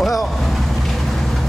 Well,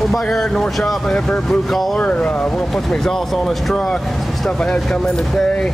we're back here at North Shop I at for Blue Collar, uh, we're gonna put some exhaust on this truck. Some stuff I had come in today.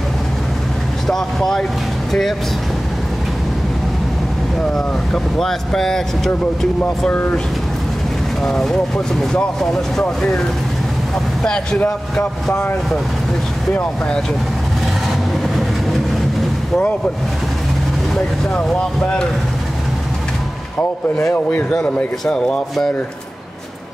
Stock pipe tips, uh, a couple glass packs, some turbo two mufflers. Uh, we're gonna put some exhaust on this truck here. I patched it up a couple times, but it's beyond patching. We're hoping to make it sound a lot better. Hoping, hell, we are gonna make it sound a lot better.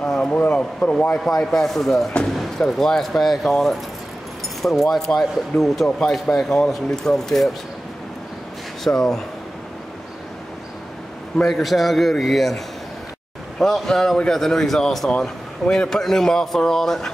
Um, we're gonna put a Y pipe after the, it's got a glass pack on it. Put a Y pipe, put dual toe pipes back on it, some new chrome tips. So, make her sound good again. Well, now that we got the new exhaust on, we ended up putting a new muffler on it.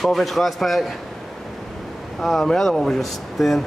12 inch glass pack. Um, the other one was just thin.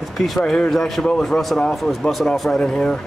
This piece right here is actually what was rusted off. It was busted off right in here.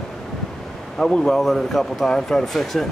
Uh, we welded it a couple times, tried to fix it.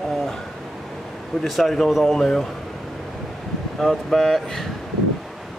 Uh, we decided to go with all new. Out the back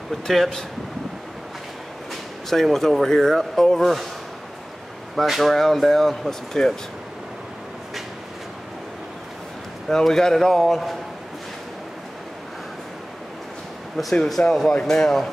with tips. Same with over here, up, over, back around, down with some tips. Now we got it on. Let's see what it sounds like now.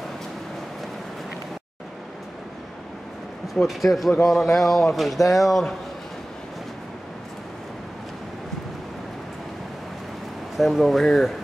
What the tips look on it now. If it's down, Same as over here.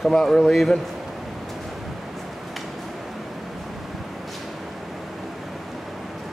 Come out real even.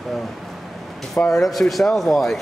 Uh, so, fire it up, see what it sounds like.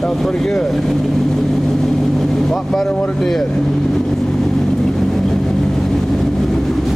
Sounds pretty good. A lot better than what it did.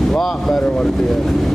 A lot better than what it did.